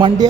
ಮಂಡ್ಯ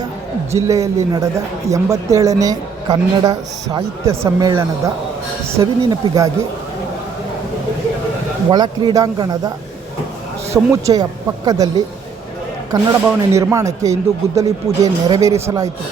ಜಿಲ್ಲೆಯಲ್ಲಿ ನಡೆದ ಎಂಬತ್ತೇಳನೇ ಕನ್ನಡ ಸಾಹಿತ್ಯ ಸಮ್ಮೇಳನದ ಸವಿನೆನಪಿಗಾಗಿ ಒಳ ಕ್ರೀಡಾಂಗಣದ ಸಮುಚ್ಚಯ ಪಕ್ಕದಲ್ಲಿ ಕನ್ನಡ ಭವನ ನಿರ್ಮಾಣಕ್ಕೆ ಇಂದು ಗುದ್ದಲಿ ಪೂಜೆ ನೆರವೇರಿಸಲಾಯಿತು.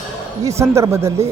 ಈ ಸಂದರ್ಭದಲ್ಲಿ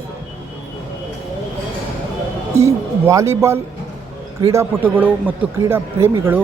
ಈ ವಾಲಿಬಾಲ್ ಕ್ರೀಡಾಪಟುಗಳು ಮತ್ತು ಕ್ರೀಡಾ ಪ್ರೇಮಿಗಳು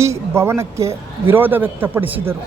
ಈ ಭವನಕ್ಕೆ ವಿರೋಧ ವ್ಯಕ್ತಪಡಿಸಿದರು.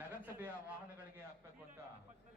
ನಗರಸಭೆಯ ವಾಹನಗಳಿಗೆ ಹಾಕ್ಬೇಕು ಅಂತ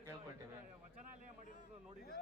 ಕೇಳ್ಕೊಳ್ತೇವೆ. ವಚನಾಲಯ ಮಾಡಿರೋದು ನೋಡಿದ್ರೆ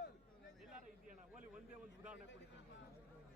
ಎಲ್ಲಾರು ಇದೆಯಣ್ಣ ಓಲಿ ಒಂದೇ ಒಂದು ಉದಾಹರಣೆ ಕೊಡ್ತೀನಿ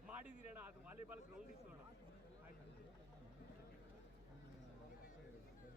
ಮಾಡಿದ್ದೀರಣ್ಣ ಅದು ವಾಲಿಬಾಲ್ ಗ್ರೌಂಡ್ ಇತ್ತು ಅಣ್ಣ.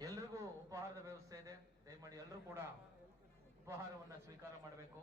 ಎಲ್ರಿಗೂ ಉಪಹಾರದ ವ್ಯವಸ್ಥೆ ಇದೆ. ದಯಮಾಡಿ ಎಲ್ಲರೂ ಕೂಡ ಉಪಹಾರವನ್ನ ಸ್ವೀಕಾರ ಮಾಡಬೇಕು.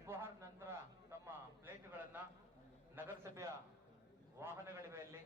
ಉಪಹಾರದ ನಂತರ ತಮ್ಮ ಪ್ಲೇಟ್ಗಳನ್ನ ನಗರಸಭೆಯ ವಾಹನಗಳಿವೆ ಅಲ್ಲಿ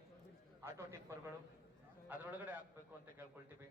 ಆಟೋ ಟಿಪ್ಪರ್ಗಳು. ಅದರೊಳಗಡೆ ಹಾಕ್ಬೇಕು ಅಂತ ಕೇಳ್ಕೊಳ್ತೀವಿ.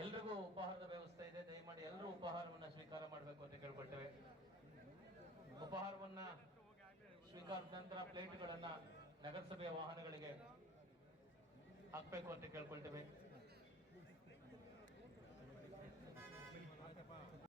ಎಲ್ರಿಗೂ ಉಪಹಾರದ ವ್ಯವಸ್ಥೆ ಇದೆ. ದಯಮಾಡಿ ಎಲ್ಲರೂ ಉಪಹಾರವನ್ನ ಸ್ವೀಕಾರ ಮಾಡಬೇಕು ಅಂತ ಕೇಳ್ಕೊಳ್ತೇವೆ. ಉಪಹಾರವನ್ನ ಸ್ವೀಕಾರದ ನಂತರ ಪ್ಲೇಟ್ಗಳನ್ನ ನಗರಸಭೆಯ ವಾಹನಗಳಿಗೆ ಹಾಕ್ಬೇಕು ಅಂತ ಕೇಳ್ಕೊಳ್ತೇವೆ.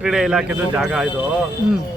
ಕ್ರೀಡೆ ಇಲಾಖೆದು ಜಾಗ ಇದು.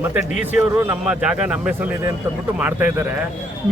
ಮತ್ತೆ ಡಿ ಸಿ ಅವರು ನಮ್ಮ ಜಾಗ ನಮ್ಮ ಹೆಸರಲ್ಲಿದೆ ಅಂತ ಅಂದ್ಬಿಟ್ಟು ಮಾಡ್ತಾ ಇದ್ದಾರೆ.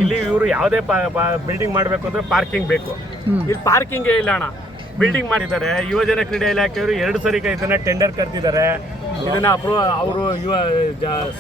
ಇಲ್ಲಿ ಇವರು ಯಾವುದೇ ಬಿಲ್ಡಿಂಗ್ ಮಾಡಬೇಕು ಅಂದ್ರೆ ಪಾರ್ಕಿಂಗ್ ಬೇಕು. ಇಲ್ಲಿ ಪಾರ್ಕಿಂಗೇ ಇಲ್ಲ ಅಣ್ಣ. ಬಿಲ್ಡಿಂಗ್ ಮಾಡಿದ್ದಾರೆ. ಯುವಜನ ಕ್ರೀಡೆ ಇಲಾಖೆಯವರು ಎರಡು ಸರಿ ಇದನ್ನ ಟೆಂಡರ್ ಕರೆದಿದ್ದಾರೆ. ಇದನ್ನ ಅಪ್ರೂವ್ ಅವರು ಯುವ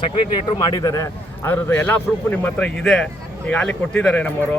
ಸೆಕ್ರೆಟರಿಯೇಟ್ರು ಮಾಡಿದ್ದಾರೆ. ಅದ್ರದ್ದು ಎಲ್ಲ ಪ್ರೂಫ್ ನಿಮ್ಮ ಹತ್ರ ಇದೆ. ಈಗ ಅಲ್ಲಿ ಕೊಟ್ಟಿದ್ದಾರೆ ನಮ್ಮವರು.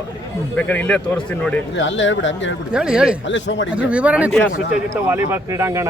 ಬೇಕಾದ್ರೆ ಇಲ್ಲೇ ತೋರಿಸ್ತೀನಿ ನೋಡಿ. ಅಲ್ಲೇ ಹೇಳ್ಬಿಡಿ ಹಂಗೆ ಹೇಳ್ಬಿಡಿ. ಹೇಳಿ ಹೇಳಿ. ಅಲ್ಲೇ ಶೋ ಮಾಡಿ. ಅದ್ರ ವಿವರಣೆ ಮಂಡ್ಯ ವಾಲಿಬಾಲ್ ಕ್ರೀಡಾಂಗಣ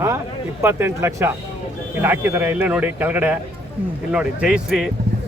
ಹಾ, ಇಪ್ಪತ್ತೆಂಟು ಲಕ್ಷ. ಇಲ್ಲಿ ಹಾಕಿದ್ದಾರೆ. ಇಲ್ಲೇ ನೋಡಿ ಕೆಳಗಡೆ. ಇಲ್ಲಿ ನೋಡಿ ಜಯಶ್ರೀ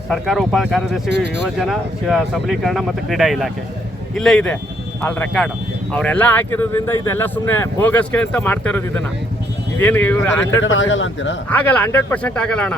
ಸರ್ಕಾರ ಉಪ ಕಾರ್ಯದರ್ಶಿ ಯುವಜನ ಸಬಲೀಕರಣ ಮತ್ತು ಕ್ರೀಡಾ ಇಲಾಖೆ. ಇಲ್ಲೇ ಇದೆ ಅಲ್ಲಿ ರೆಕಾರ್ಡ್ ಅವರೆಲ್ಲ ಹಾಕಿರೋದ್ರಿಂದ ಇದೆಲ್ಲ ಸುಮ್ಮನೆ ಬೋಗಸ್ಗೆ ಅಂತ ಮಾಡ್ತಾ ಇರೋದು ಇದನ್ನ. ಇದೇನು ಇವ್ರು ಹಂಡ್ರೆಡ್ ಆಗಲ್ಲ ಅಂತೀರಾ? ಆಗಲ್ಲ ಹಂಡ್ರೆಡ್ ಪರ್ಸೆಂಟ್ ಆಗಲ್ಲ ಅಣ್ಣ.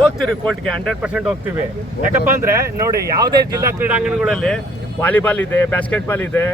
ಹೋಗ್ತೀರಿ? ಕೋರ್ಟ್ಗೆ ಹಂಡ್ರೆಡ್ ಪರ್ಸೆಂಟ್ ಹೋಗ್ತೀವಿ. ಯಾಕಪ್ಪ ಅಂದ್ರೆ ನೋಡಿ ಯಾವುದೇ ಜಿಲ್ಲಾ ಕ್ರೀಡಾಂಗಣಗಳಲ್ಲಿ ವಾಲಿಬಾಲ್ ಇದೆ ಬ್ಯಾಸ್ಕೆಟ್ಬಾಲ್ ಇದೆ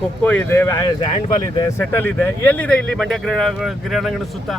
ಖೋ ಖೋ ಇದೆ ಹ್ಯಾಂಡ್ಬಾಲ್ ಇದೆ ಸೆಟಲ್ ಇದೆ. ಎಲ್ಲಿದೆ ಇಲ್ಲಿ ಮಂಡ್ಯ ಕ್ರೀಡಾ ಕ್ರೀಡಾಂಗಣ ಸುತ್ತ?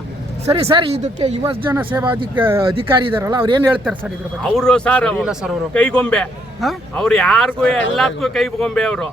ಸರಿ ಸರ್ ಇದಕ್ಕೆ ಯುವ ಜನ ಸೇವಾ ಅಧಿಕ ಅಧಿಕಾರಿ ಇದಾರಲ್ಲ ಅವ್ರು ಏನು ಹೇಳ್ತಾರೆ ಸರ್ ಇದ್ರ ಬಗ್ಗೆ? ಅವರು ಸರ್ ಅವರು ಕೈಗೊಂಬೆ. ಹಾಂ? ಅವ್ರು ಯಾರಿಗೂ ಎಲ್ಲದಕ್ಕೂ ಕೈಗೊಂಬೆ ಅವರು.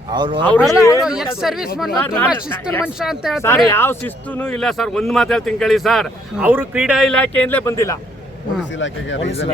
service man, ತುಂಬಾ ಶಿಸ್ತಿನ ಮನುಷ್ಯ ಅಂತ ಸರ್ ಹೇಳ್ತಾರೆ. ಯಾವ ಶಿಸ್ತುನು ಇಲ್ಲ ಸರ್. ಒಂದ್ ಮಾತು ಹೇಳ್ತೀನಿ ಕೇಳಿ ಸರ್. ಅವರು ಕ್ರೀಡಾ ಇಲಾಖೆಯಿಂದಲೇ ಬಂದಿಲ್ಲ.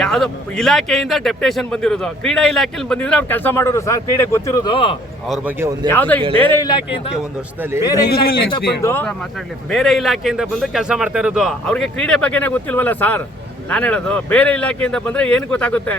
ಯಾವ್ದು ಇಲಾಖೆಯಿಂದ ಡೆಪ್ಟೇಷನ್ ಬಂದಿರೋದು. ಕ್ರೀಡಾ ಇಲಾಖೆಯಲ್ಲಿ ಬಂದಿದ್ರೆ ಅವ್ರು ಕೆಲಸ ಮಾಡೋರು ಸರ್ ಕ್ರೀಡೆ ಗೊತ್ತಿರೋದು. ಅವ್ರ ಬಗ್ಗೆ ಒಂದೇ ಯಾವ್ದೋ ಬೇರೆ ಇಲಾಖೆಯಿಂದ ಒಂದು ವರ್ಷದಲ್ಲಿ ಬೇರೆ ಇಲಾಖೆಯಿಂದ ಬಂದು ಬೇರೆ ಇಲಾಖೆಯಿಂದ ಬಂದು ಕೆಲಸ ಮಾಡ್ತಾ ಇರೋದು. ಅವ್ರಿಗೆ ಕ್ರೀಡೆ ಬಗ್ಗೆನೇ ಗೊತ್ತಿಲ್ವಲ್ಲ ಸರ್? ನಾನು ಹೇಳೋದು ಬೇರೆ ಇಲಾಖೆಯಿಂದ ಬಂದ್ರೆ ಏನು ಗೊತ್ತಾಗುತ್ತೆ?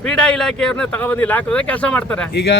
ಕ್ರೀಡಾ ಇಲಾಖೆಯವ್ರನ್ನ ತಗೊಬಂದು ಹಾಕಿದ್ರೆ ಕೆಲಸ ಮಾಡ್ತಾರೆ. ಈಗ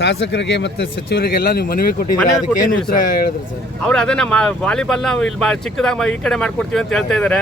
ಶಾಸಕರಿಗೆ ಮತ್ತೆ ಸಚಿವರಿಗೆಲ್ಲ ನೀವು ಮನವಿ ಕೊಟ್ಟಿದ್ದೀರಾ? ಅದಕ್ಕೆ ಏನು ಉತ್ತರ ಹೇಳಿದ್ರಿ ಸರ್? ಅವ್ರು ಅದನ್ನ ವಾಲಿಬಾಲ್ನ ಇಲ್ಲಿ ಚಿಕ್ಕದಾಗ ಈ ಕಡೆ ಮಾಡ್ಕೊಡ್ತೀವಿ ಅಂತ ಹೇಳ್ತಾ ಇದ್ದಾರೆ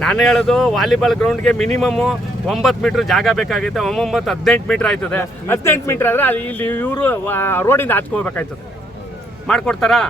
ನಾನು ಹೇಳೋದು ವಾಲಿಬಾಲ್ ಗ್ರೌಂಡ್ಗೆ ಮಿನಿಮಮ್ ಒಂಬತ್ತು ಮೀಟರ್ ಜಾಗ ಬೇಕಾಗುತ್ತೆ. ಒಂಬತ್ತು ಹದಿನೆಂಟು ಮೀಟರ್ ಆಯ್ತದೆ. ಹದಿನೆಂಟು ಮೀಟರ್ ಆದರೆ ಅಲ್ಲಿ ಇಲ್ಲಿ ಇವರು ರೋಡಿಂದ ಹಾಚ್ಕೋಬೇಕಾಯ್ತದೆ ಮಾಡ್ಕೊಡ್ತಾರಾ?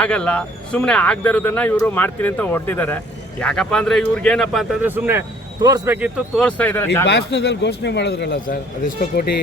ಆಗಲ್ಲ. ಸುಮ್ಮನೆ ಆಗದೆ ಇರೋದನ್ನು ಇವರು ಮಾಡ್ತೀನಿ ಅಂತ ಹೊರಟಿದ್ದಾರೆ. ಯಾಕಪ್ಪ ಅಂದರೆ ಇವ್ರಿಗೇನಪ್ಪ ಅಂತಂದರೆ ಸುಮ್ಮನೆ ತೋರಿಸ್ಬೇಕಿತ್ತು ತೋರಿಸ್ತಾ ಇದ್ದಾರೆ. ಭಾಷಣದಲ್ಲಿ ಘೋಷಣೆ ಮಾಡಿದ್ರಲ್ಲ ಸರ್? ಅದೆಷ್ಟೋ ಕೋಟಿ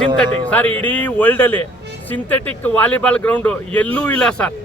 ಸಿಂಥೆಟಿಕ್ ಸರ್ ಇಡೀ ವರ್ಲ್ಡಲ್ಲಿ ಸಿಂಥೆಟಿಕ್ ವಾಲಿಬಾಲ್ ಗ್ರೌಂಡು ಎಲ್ಲೂ ಇಲ್ಲ ಸರ್.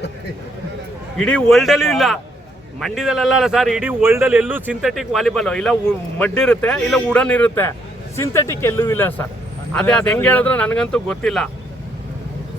ಇಡೀ ವರ್ಲ್ಡ್ ಅಲ್ಲೂ ಇಲ್ಲ. ಮಂಡ್ಯದಲ್ಲ ಸರ್ ಇಡೀ ವರ್ಲ್ಡಲ್ಲಿ ಎಲ್ಲೂ ಸಿಂಥೆಟಿಕ್ ವಾಲಿಬಾಲ್ ಇಲ್ಲ ಮಡ್ ಇರುತ್ತೆ ಇಲ್ಲ ಉಡನ್ ಇರುತ್ತೆ. ಸಿಂಥೆಟಿಕ್ ಎಲ್ಲೂ ಇಲ್ಲ ಸರ್ ಅದೇ ಅದು ಹೆಂಗೆ ಹೇಳಿದ್ರು ನನಗಂತೂ ಗೊತ್ತಿಲ್ಲ.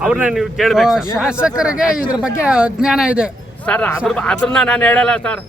ಅವ್ರನ್ನ ನೀವು ಕೇಳಬೇಕು. ಶಾಸಕರಿಗೆ ಇದ್ರ ಬಗ್ಗೆ ಜ್ಞಾನ ಇದೆ. ಸರ್ ಅದ್ರ ಅದನ್ನ ನಾನು ಹೇಳಲ್ಲ ಸರ್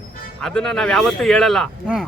ಅದನ್ನ ನಾವ್ ಯಾವತ್ತೂ ಹೇಳಲ್ಲ.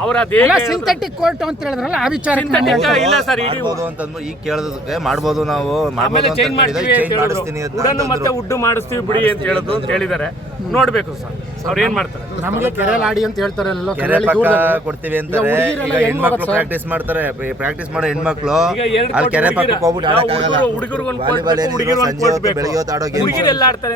ಅವ್ರ ಅದೇ ಸಿಂಥೆಟಿಕ್ ಕೋರ್ಟ್ ಅಂತ ಹೇಳಿದ್ರಲ್ಲ ಆ ವಿಚಾರ ಸಿಂಥೆಟಿಕ್ ಇಲ್ಲ ಸರ್ ಇಡೀ ಮಾಡ್ಬೋದು ಈಗ ಕೇಳೋದಕ್ಕೆ ಮಾಡ್ಬೋದು ನಾವು ಆಮೇಲೆ ಅಂತ ಚೇಂಜ್ ಮಾಡ್ತೀವಿ ಅಂತ ಚೇಂಜ್ ಹೇಳಿದ್ರು ಮತ್ತೆ. ಉಡ್ಡು ಮಾಡಿಸ್ತೀವಿ ಬಿಡಿ ಅಂತ ಹೇಳಿದ್ರು ಅಂತ ಹೇಳಿದ್ದಾರೆ. ನೋಡ್ಬೇಕು ಸರ್. ಅವ್ರು ಏನ್ ಮಾಡ್ತಾರೆ? ನಮಗೆ ಕೆರೆಯಲ್ಲಿ ಆಡಿ ಅಂತ ಹೇಳ್ತಾರೆ ಎಲ್ಲೋ ಕೆರೆ ಪಕ್ಕ ಕೊಡ್ತೀವಿ ಅಂತಾರೆ. ಈಗ ಹೆಣ್ಮಕ್ಳು ಪ್ರಾಕ್ಟೀಸ್ ಮಾಡ್ತಾರೆ. ಪ್ರಾಕ್ಟೀಸ್ ಮಾಡೋ ಹೆಣ್ಮಕ್ಳು ಈಗ ಎರಡು ಅಲ್ಲಿ ಕೆರೆ ಪಕ್ಕಕ್ಕೆ ಹೋಗ್ಬಿಟ್ಟು ಆಡಕ್ಕಾಗಲ್ಲ. ಹುಡುಗರು ಒಂದು ವಾಲಿಬಾಲ್ ಏನಿದ್ರು ಸಂಜೆ ಹೊತ್ತು ಬೆಳಿಗ್ಗೆ ಹೊತ್ತು ಆಡೋ ಗೇಮ್. ಹುಡುಗಿರು ಎಲ್ಲ ಆಡ್ತಾರೆ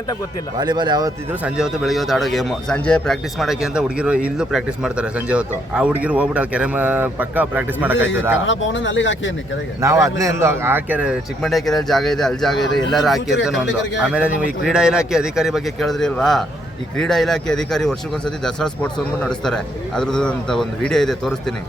ಅಂತ ಗೊತ್ತಿಲ್ಲ. ವಾಲಿಬಾಲ್ ಯಾವತ್ತಿದ್ರು ಸಂಜೆ ಹೊತ್ತು ಬೆಳಿಗ್ಗೆ ಹೊತ್ತು ಆಡೋ ಗೇಮು. ಸಂಜೆ ಪ್ರಾಕ್ಟೀಸ್ ಮಾಡಕ್ಕೆ ಅಂತ ಹುಡುಗಿರು ಇಲ್ಲೂ ಪ್ರಾಕ್ಟೀಸ್ ಮಾಡ್ತಾರೆ ಸಂಜೆ ಹೊತ್ತು. ಆ ಹುಡುಗಿರು ಹೋಗ್ಬಿಟ್ಟು ಅಲ್ಲಿ ಕೆರೆ ಮ- ಪಕ್ಕ ಪ್ರಾಕ್ಟೀಸ್ ಮಾಡಕ್ಕಾಯ್ತದ ಕನ್ನಡ ಭವನ ಅಲ್ಲಿಗೆ ಹಾಕಿ ಅನ್ನಿ ಕೆರೆಗೆ? ನಾವು ಅದನ್ನೇ ಒಂದು ಆ ಕೆರೆ ಚಿಕ್ಕಮಂಡ್ಯ ಕೆರೆಯಲ್ಲಿ ಜಾಗ ಇದೆ ಅಲ್ಲಿ ಜಾಗ ಇದೆ ಎಲ್ಲರೂ ಹಾಕಿ ಅಂತ ಒಂದು ಆಮೇಲೆ ನೀವು ಈ ಕ್ರೀಡಾ ಇಲಾಖೆ ಅಧಿಕಾರಿ ಬಗ್ಗೆ ಕೇಳಿದ್ರಿ ಅಲ್ವಾ? ಈ ಕ್ರೀಡಾ ಇಲಾಖೆ ಅಧಿಕಾರಿ ವರ್ಷಕ್ಕೊಂದ್ಸತಿ ದಸರಾ ಸ್ಪೋರ್ಟ್ಸ್ ಒಂದು ನಡೆಸ್ತಾರೆ. ಅದ್ರದ್ದು ಅಂತ ಒಂದು ವಿಡಿಯೋ ಇದೆ, ತೋರಿಸ್ತೀನಿ.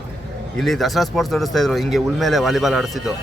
ಇಲ್ಲಿ ದಸರಾ ಸ್ಪೋರ್ಟ್ಸ್ ನಡೆಸ್ತಾ ಇದ್ರು, ಹಿಂಗೆ ಉಲ್ ಮೇಲೆ ವಾಲಿಬಾಲ್ ಆಡಿಸಿದ್ದು.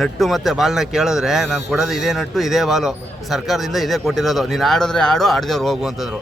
ನಟ್ಟು ಮತ್ತು ಬಾಲ್ನ ಕೇಳಿದ್ರೆ, ನಾನು ಕೊಡೋದು ಇದೇ ನಟ್ಟು, ಇದೇ ಬಾಲು. ಸರ್ಕಾರದಿಂದ ಇದೇ ಕೊಟ್ಟಿರೋದು. ನೀನು ಆಡಿದ್ರೆ ಆಡು ಆಡಿದವ್ರು ಹೋಗು, ಅಂತಂದರು.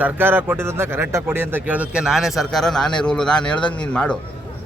ಸರ್ಕಾರ ಕೊಟ್ಟಿರೋದನ್ನ ಕರೆಕ್ಟಾಗಿ ಕೊಡಿ ಅಂತ ಕೇಳೋದಕ್ಕೆ ನಾನೇ ಸರ್ಕಾರ, ನಾನೇ ರೂಲು ನಾನು ಹೇಳ್ದಂಗೆ ನೀನು ಮಾಡು.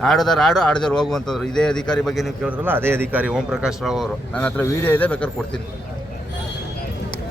ಆಡೋದಾರು ಆಡು ಹೋಗು ಹೋಗುವಂಥದ್ದು ಇದೇ ಅಧಿಕಾರಿ ಬಗ್ಗೆ ನೀವು ಕೇಳಿದ್ರಲ್ಲ, ಅದೇ ಅಧಿಕಾರಿ ಓಂ ಪ್ರಕಾಶ್ ರಾವ್ ಅವರು. ನನ್ನ ಹತ್ರ ವೀಡಿಯೋ ಇದೆ, ಬೇಕಾದ್ರೆ ಕೊಡ್ತೀನಿ.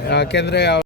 ಯಾಕೆಂದರೆ